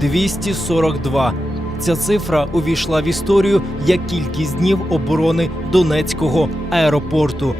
242. Ця цифра увійшла в історію як кількість днів оборони Донецького аеропорту.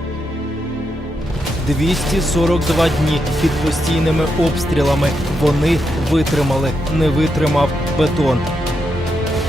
242 дні під постійними обстрілами вони витримали, не витримав бетон.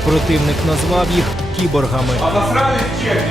Противник назвав їх кіборгами.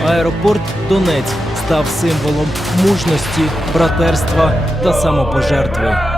Аеропорт Донець став символом мужності, братерства та самопожертви.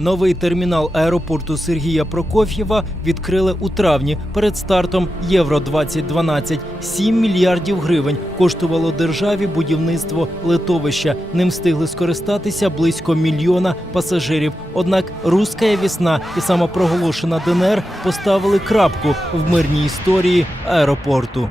Новий термінал аеропорту Сергія Прокоф'єва відкрили у травні перед стартом Євро 2012 7 мільярдів гривень коштувало державі будівництво литовища. Ним встигли скористатися близько мільйона пасажирів. Однак руська весна і самопроголошена ДНР поставили крапку в мирній історії аеропорту.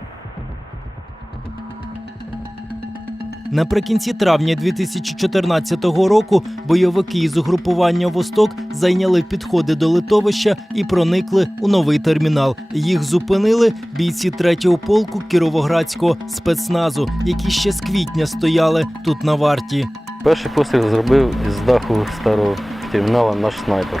Наприкінці травня 2014 року бойовики із угрупування Восток зайняли підходи до литовища і проникли у новий термінал. Їх зупинили бійці 3-го полку Кіровоградського спецназу, які ще з квітня стояли тут на варті. Перший постріл зробив із даху старого термінала наш снайпер.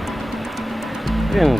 Він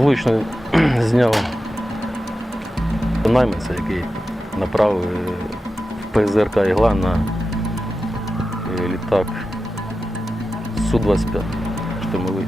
влучно зняв найманця, який направив е, ПЗРК ігла на е, літак Су-25 штурмовий.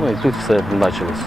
Ну і тут все почалось.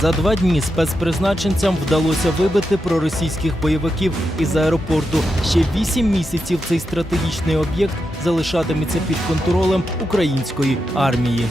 За два дні спецпризначенцям вдалося вибити проросійських бойовиків із аеропорту. Ще вісім місяців цей стратегічний об'єкт залишатиметься під контролем української армії.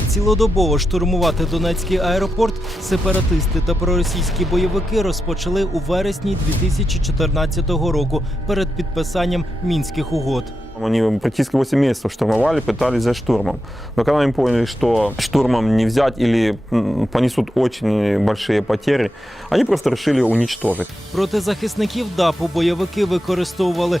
Цілодобово штурмувати Донецький аеропорт сепаратисти та проросійські бойовики розпочали у вересні 2014 року перед підписанням мінських угод. Они практически 8 месяцев штурмовали, пытались взять штурмом. Но когда они поняли, что штурмом не взять или м, понесут очень большие потери, они просто решили уничтожить. Проти захисників ДАПу бойовики використовували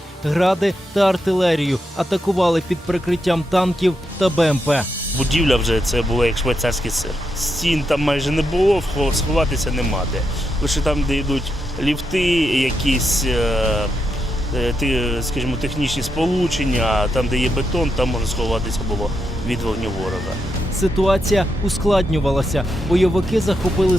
гради та артилерію, атакували під прикриттям танків та БМП. Будівля вже це було як швейцарський сир. Стін там майже не було, сховатися нема де. Лише там, де йдуть ліфти, якісь, е, е, скажімо, технічні сполучення, там, де є бетон, там можна сховатися було від вогню ворога. Ситуація ускладнювалася. Бойовики захопили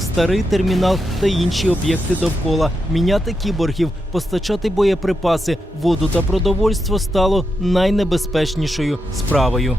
старий термінал та інші об'єкти довкола. Міняти кіборгів, постачати боєприпаси, воду та продовольство стало найнебезпечнішою справою.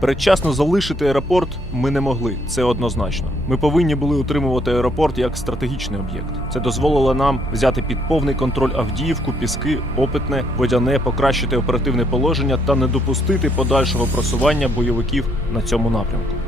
Передчасно залишити аеропорт ми не могли. Це однозначно. Ми повинні були утримувати аеропорт як стратегічний об'єкт. Це дозволило нам взяти під повний контроль Авдіївку, Піски, Опитне, Водяне, покращити оперативне положення та не допустити подальшого просування бойовиків на цьому напрямку.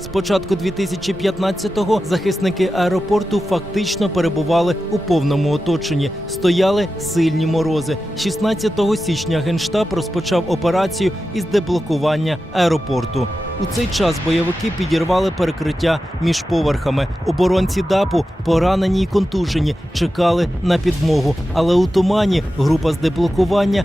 З початку 2015-го захисники аеропорту фактично перебували у повному оточенні. Стояли сильні морози. 16 січня генштаб розпочав операцію із деблокування аеропорту. У цей час бойовики підірвали перекриття між поверхами. Оборонці ДАПу, поранені й контужені, чекали на підмогу. Але у тумані група з деблокування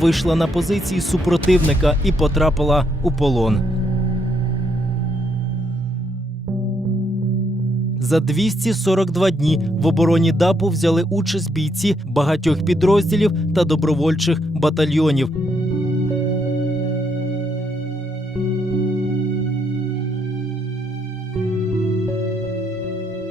вийшла на позиції супротивника і потрапила у полон. За 242 дні в обороні ДАПу взяли участь бійці багатьох підрозділів та добровольчих батальйонів.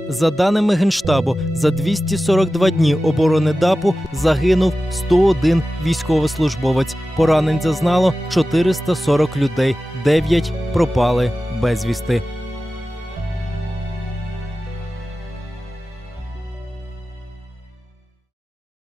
За даними Генштабу, за 242 дні оборони ДАПу загинув 101 військовослужбовець. Поранень зазнало 440 людей, 9 пропали безвісти.